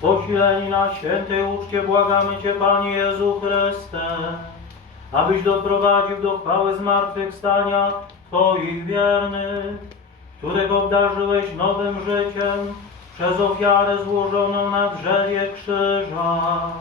Posileni na świętej uczcie błagamy Cię, Panie Jezu Chryste, abyś doprowadził do chwały zmartwychwstania Twoich wiernych, których obdarzyłeś nowym życiem przez ofiarę złożoną na drzewie krzyża,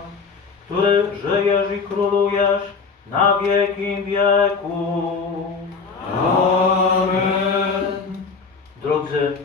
który żyjesz i królujesz na wieki wieków. Amen. Drodzy,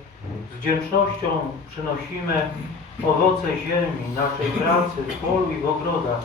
z wdzięcznością przynosimy owoce ziemi, naszej pracy w polu i w ogrodach.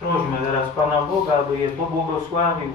Prośmy teraz Pana Boga, aby je pobłogosławił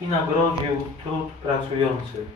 i nagrodził trud pracujących.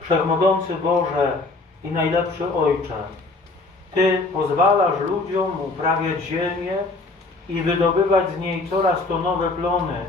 Wszechmogący Boże i najlepszy Ojcze, Ty pozwalasz ludziom uprawiać ziemię i wydobywać z niej coraz to nowe plony.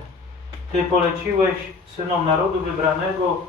Ty poleciłeś synom narodu wybranego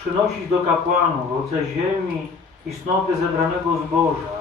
przynosić do kapłanów owoce ziemi i snopy zebranego zboża.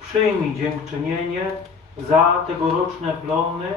Przyjmij dziękczynienie za tegoroczne plony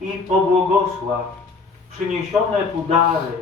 i pobłogosław przyniesione tu dary,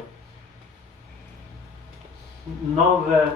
nowe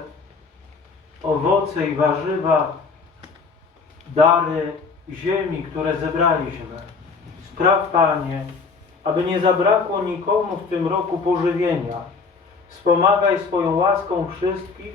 owoce i warzywa, dary ziemi, które zebraliśmy. Spraw, Panie, aby nie zabrakło nikomu w tym roku pożywienia. Wspomagaj swoją łaską wszystkich,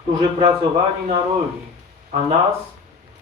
którzy pracowali na roli, a nas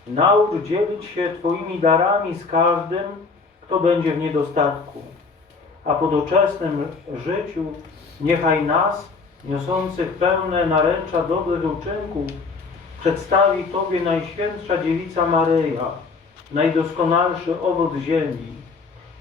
naucz dzielić się Twoimi darami z każdym, kto będzie w niedostatku. A po doczesnym życiu niechaj nas, niosących pełne naręcza dobrych uczynków, przedstawi Tobie Najświętsza Dziewica Maryja, najdoskonalszy owoc ziemi,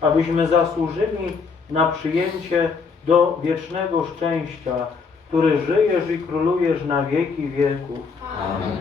abyśmy zasłużyli na przyjęcie do wiecznego szczęścia, który żyjesz i królujesz na wieki wieków. Amen.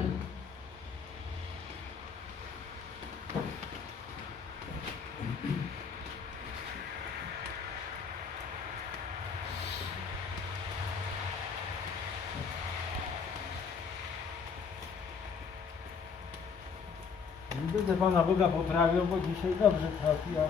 Widzę Pana Boga poprawią, bo dzisiaj dobrze trafi, ale...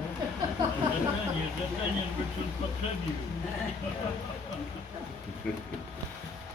Życzenie, życzenie, żeby potrzebił.